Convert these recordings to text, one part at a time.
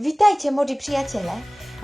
Witajcie, młodzi przyjaciele.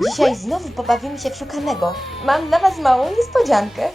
Dzisiaj znowu pobawimy się w szukanego. Mam dla Was małą niespodziankę.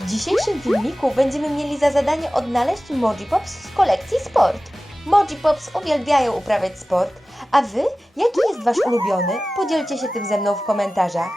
W dzisiejszym filmiku będziemy mieli za zadanie odnaleźć Moji Pops z kolekcji Sport. Moji Pops uwielbiają uprawiać sport, a Wy, jaki jest Wasz ulubiony? Podzielcie się tym ze mną w komentarzach.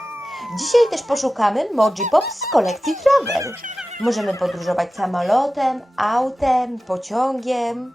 Dzisiaj też poszukamy Moji Pops z kolekcji Travel. Możemy podróżować samolotem, autem, pociągiem.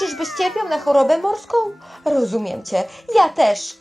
Czyżbyś cierpiał na chorobę morską? Rozumiem cię. Ja też.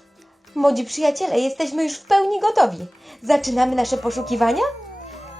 Młodzi przyjaciele, jesteśmy już w pełni gotowi. Zaczynamy nasze poszukiwania?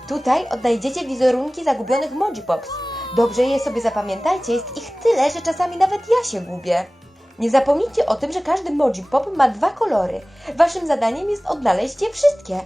Tutaj odnajdziecie wizerunki zagubionych Moji Pops. Dobrze je sobie zapamiętajcie, jest ich tyle, że czasami nawet ja się gubię. Nie zapomnijcie o tym, że każdy Moji Pop ma dwa kolory. Waszym zadaniem jest odnaleźć je wszystkie.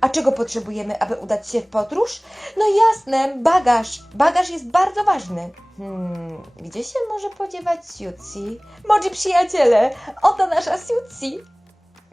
A czego potrzebujemy, aby udać się w podróż? No jasne, bagaż. Bagaż jest bardzo ważny. Hmm, gdzie się może podziewać Siuci? Moji przyjaciele, oto nasza Siuci.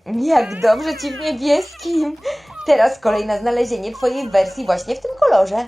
Jak dobrze ci w niebieskim. Teraz kolej na znalezienie twojej wersji właśnie w tym kolorze.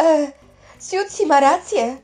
E, Siuci ma rację.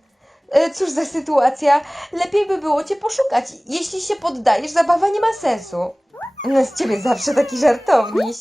E, cóż za sytuacja. Lepiej by było cię poszukać. Jeśli się poddajesz, zabawa nie ma sensu. No z ciebie zawsze taki żartowniś.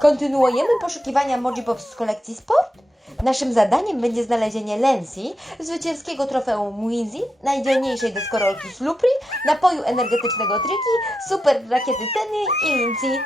Kontynuujemy poszukiwania Moji Pops z kolekcji Sport. Naszym zadaniem będzie znalezienie Lensi, zwycięskiego trofeum Winzy, najdzielniejszej deskorolki Slupri, napoju energetycznego Triki, super rakiety Tenny i Lindsay.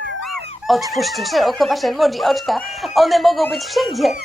Otwórzcie szeroko wasze Moji oczka, one mogą być wszędzie.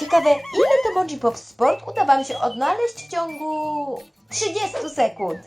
Ciekawe, ile to Moji Pops Sport uda Wam się odnaleźć w ciągu 30 sekund.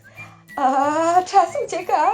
A czas ucieka.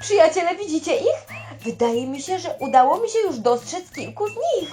Przyjaciele, widzicie ich? Wydaje mi się, że udało mi się już dostrzec kilku z nich.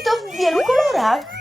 I to w wielu kolorach.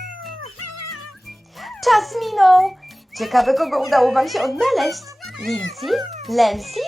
Czas minął. Ciekawe, kogo udało Wam się odnaleźć. Lindsay, Lancy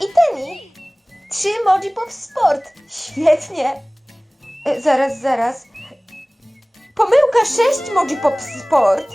i Tenny. Trzy Moji Pop Sport. Świetnie. E, zaraz, zaraz. Pomyłka sześć Moji Pop Sport.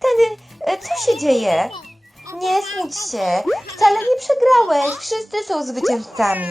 Tenny, e, co się dzieje? Nie smuć się. Wcale nie przegrałeś. Wszyscy są zwycięzcami.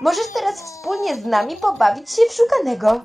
Możesz teraz wspólnie z nami pobawić się w szukanego.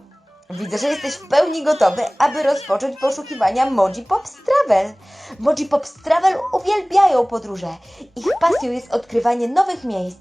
Widzę, że jesteś w pełni gotowy, aby rozpocząć poszukiwania Moji Pops Travel. Moji Pops Travel uwielbiają podróże. Ich pasją jest odkrywanie nowych miejsc.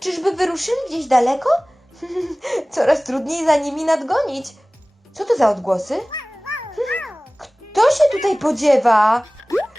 Czyżby wyruszyli gdzieś daleko? Coraz trudniej za nimi nadgonić. Co to za odgłosy? Kto się tutaj podziewa?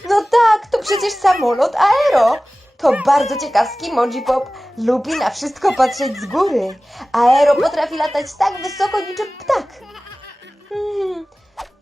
No tak, to przecież samolot Aero. To bardzo ciekawski Moji Pop. Lubi na wszystko patrzeć z góry. Aero potrafi latać tak wysoko niczym ptak. Hmm,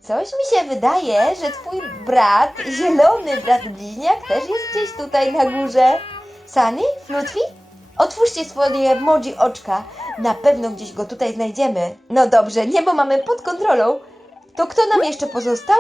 coś mi się wydaje, że twój brat, zielony brat bliźniak też jest gdzieś tutaj na górze. Sunny? Flutfi? Otwórzcie swoje Moji oczka. Na pewno gdzieś go tutaj znajdziemy. No dobrze, niebo mamy pod kontrolą. To kto nam jeszcze pozostał?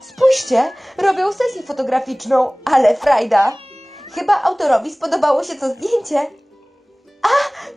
Spójrzcie, robią sesję fotograficzną, ale frajda. Chyba autorowi spodobało się to zdjęcie. A,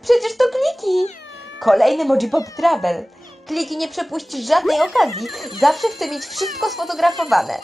przecież to kliki. Kolejny Moji Pop Travel. Kliki nie przepuścisz żadnej okazji. Zawsze chcę mieć wszystko sfotografowane.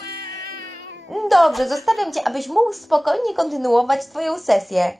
Dobrze, zostawiam Cię, abyś mógł spokojnie kontynuować Twoją sesję.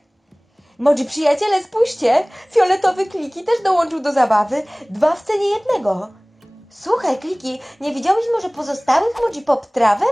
Moji przyjaciele, spójrzcie! Fioletowy kliki też dołączył do zabawy. Dwa w cenie jednego. Słuchaj, Kliki, nie widziałeś może pozostałych Moji Pop Travel?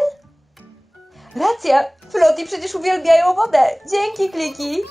Racja, Floty przecież uwielbiają wodę. Dzięki, Kliki.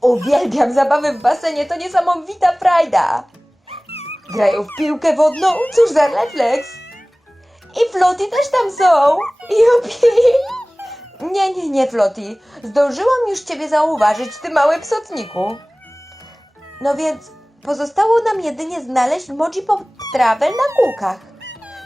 Uwielbiam zabawy w basenie, to niesamowita frajda. Grają w piłkę wodną, cóż za refleks. I Floty też tam są. Jupi. Nie, nie, nie, Floty. Zdążyłam już Ciebie zauważyć, Ty mały psotniku. No więc pozostało nam jedynie znaleźć Moji Pop Travel na kółkach.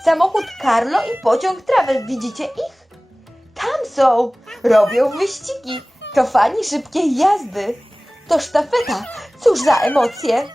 Samochód Carlo i pociąg Travel, widzicie ich? Są! Robią wyścigi. To fani szybkiej jazdy. To sztafeta. Cóż za emocje.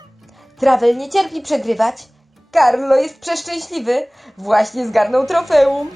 Travel nie cierpi przegrywać. Carlo jest przeszczęśliwy. Właśnie zgarnął trofeum.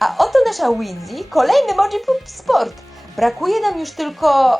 A oto nasza Winzy, kolejny Moji Sport. Brakuje nam już tylko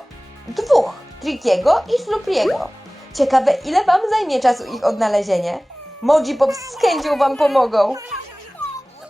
dwóch, Trickiego i Slupriego. Ciekawe, ile Wam zajmie czasu ich odnalezienie? Moji Pop z chęcią Wam pomogą.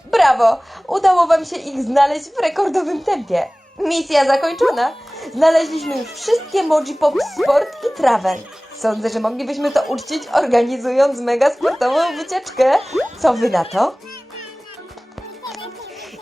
Brawo! Udało Wam się ich znaleźć w rekordowym tempie. Misja zakończona. Znaleźliśmy już wszystkie Moji Pop Sport i Travel. Sądzę, że moglibyśmy to uczcić organizując mega sportową wycieczkę. Co Wy na to?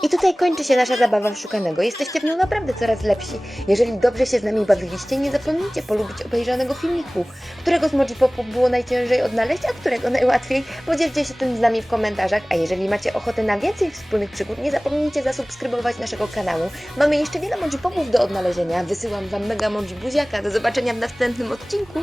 I tutaj kończy się nasza zabawa w szukanego. Jesteście w nią naprawdę coraz lepsi. Jeżeli dobrze się z nami bawiliście, nie zapomnijcie polubić obejrzanego filmiku. Którego z Moji Popów było najciężej odnaleźć, a którego najłatwiej? Podzielcie się tym z nami w komentarzach, a jeżeli macie ochotę na więcej wspólnych przygód, nie zapomnijcie zasubskrybować naszego kanału. Mamy jeszcze wiele Moji Popów do odnalezienia. Wysyłam Wam mega Moji buziaka. Do zobaczenia w następnym odcinku.